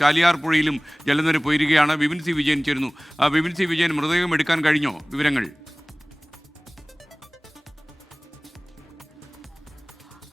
ചാലിയാർ പുഴയിലും ജലനിരപ്പ് ഉയരുകയാണ്. വിപിൻ സി വിജയൻ ചേരുന്നു. വിപിൻ സി വിജയൻ മൃതദേഹം എടുക്കാൻ കഴിഞ്ഞോ? വിവരങ്ങൾ.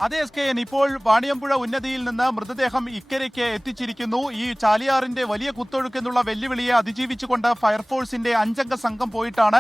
അതെ എസ് കെ എൻ ഇപ്പോൾ വാണിയമ്പുഴ ഉന്നതിയിൽ നിന്ന് മൃതദേഹം ഇക്കരയ്ക്ക് എത്തിച്ചിരിക്കുന്നു. ഈ ചാലിയാറിന്റെ വലിയ കുത്തൊഴുക്ക് എന്നുള്ള വെല്ലുവിളിയെ അതിജീവിച്ചുകൊണ്ട് ഫയർഫോഴ്സിന്റെ അഞ്ചംഗ സംഘം പോയിട്ടാണ്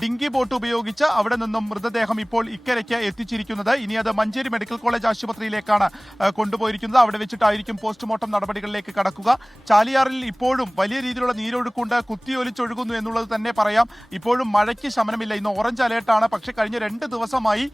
ഡിങ്കി ബോട്ട് ഉപയോഗിച്ച് അവിടെ നിന്നും മൃതദേഹം ഇപ്പോൾ ഇക്കരയ്ക്ക് എത്തിച്ചിരിക്കുന്നത്. ഇനി അത് മഞ്ചേരി മെഡിക്കൽ കോളേജ് ആശുപത്രിയിലേക്കാണ് കൊണ്ടുപോയിരിക്കുന്നത്. അവിടെ വെച്ചിട്ടായിരിക്കും പോസ്റ്റ്മോർട്ടം നടപടികളിലേക്ക് കടക്കുക. ചാലിയാറിൽ ഇപ്പോഴും വലിയ രീതിയിലുള്ള നീരൊഴുക്കുണ്ട്. കുത്തിയൊലിച്ചൊഴുകുന്നു എന്നുള്ളത് തന്നെ പറയാം. ഇപ്പോഴും മഴയ്ക്ക് ശമനമില്ല. ഇന്ന് ഓറഞ്ച് അലേർട്ടാണ്. പക്ഷേ കഴിഞ്ഞ രണ്ട് ദിവസമായി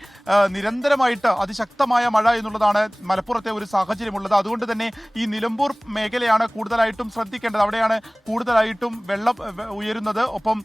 നിരന്തരമായിട്ട് നിരന്തരമായിട്ട് അതിശക്തമായ മഴ എന്നുള്ളതാണ് മലപ്പുറത്തെ ഒരു സാഹചര്യമുള്ളത്. അതുകൊണ്ട് തന്നെ ഈ നിലമ്പൂർ മേഖലയാണ് കൂടുതലായിട്ടും ശ്രദ്ധിക്കേണ്ടത്. അവിടെയാണ് കൂടുതലായിട്ടും വെള്ളം ഉയരുന്നത്. ഒപ്പം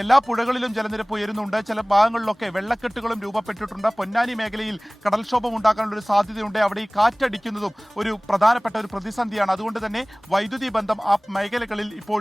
എല്ലാ പുഴകളിലും ജലനിരപ്പ് ഉയരുന്നുണ്ട്. ചില ഭാഗങ്ങളിലൊക്കെ വെള്ളക്കെട്ടുകളും രൂപപ്പെട്ടിട്ടുണ്ട്. പൊന്നാനി മേഖലയിൽ കടൽക്ഷോഭം ഉണ്ടാക്കാനുള്ള ഒരു സാധ്യതയുണ്ട്. അവിടെ ഈ കാറ്റടിക്കുന്നതും ഒരു പ്രധാനപ്പെട്ട ഒരു പ്രതിസന്ധിയാണ്. അതുകൊണ്ട് തന്നെ വൈദ്യുതി ബന്ധം ആ മേഖലകളിൽ ഇപ്പോൾ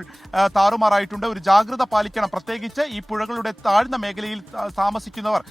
താറുമാറായിട്ടുണ്ട്. ഒരു ജാഗ്രത പാലിക്കണം. പ്രത്യേകിച്ച് ഈ പുഴകളുടെ താഴ്ന്ന മേഖലയിൽ താമസിക്കുന്നവർ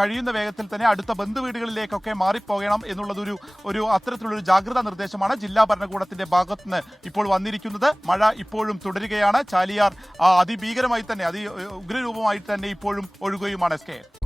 കഴിയുന്ന വേഗത്തിൽ തന്നെ അടുത്ത ബന്ധുവീടുകളിലേക്കൊക്കെ മാറിപ്പോകണം എന്നുള്ളതൊരു ഒരു അത്തരത്തിലുള്ളൊരു ജാഗ്രതാ നിർദ്ദേശമാണ് ജില്ലാ ഭരണകൂടത്തിന്റെ ഭാഗത്ത് നിന്ന് ഇപ്പോൾ വന്നിരിക്കുന്നത്. മഴ ഇപ്പോഴും തുടരുകയാണ്. ചാലിയാർ അതിഭീകരമായി തന്നെ അതി ഉഗ്രരൂപമായി തന്നെ ഇപ്പോഴും ഒഴുകുകയുമാണ് എസ് കെ.